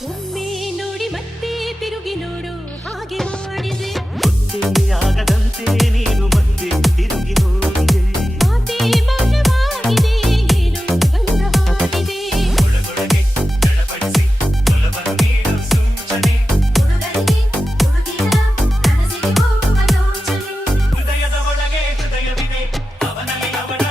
Yeah.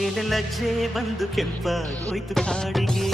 ಏನೆಲ್ಲ ಜೇ ಬಂದು ಕೆಂಪಾಗೋಯ್ತು ಕಾಡಿಗೆ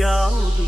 ಯಾವುದು